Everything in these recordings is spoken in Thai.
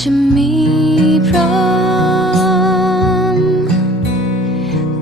จะมีพร้อม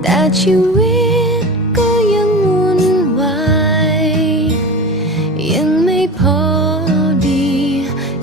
แต่ชีวิตก็ยังวุ่นวายยังไม่พอดี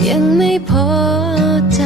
ยังไม่พอใจ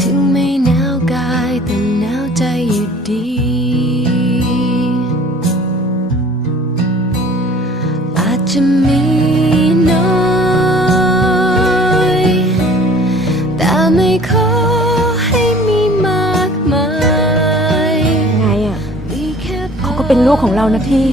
ถึงไม่หนาวกายแต่หนาวใจอยู่ดี อาจจะมี เป็นลูกของเรานะพี่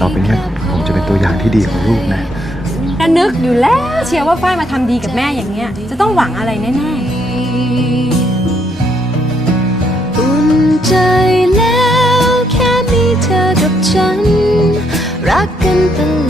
ต่อไปเนี้ยผมจะเป็นตัวอย่างที่ดีของลูกนะและนึกอยู่แล้วเชียร์ว่าฝ้ายมาทำดีกับแม่อย่างเงี้ย จะต้องหวังอะไรแน่อุ่นใจแล้วแค่มีเธอกับฉัน รักกันตลอด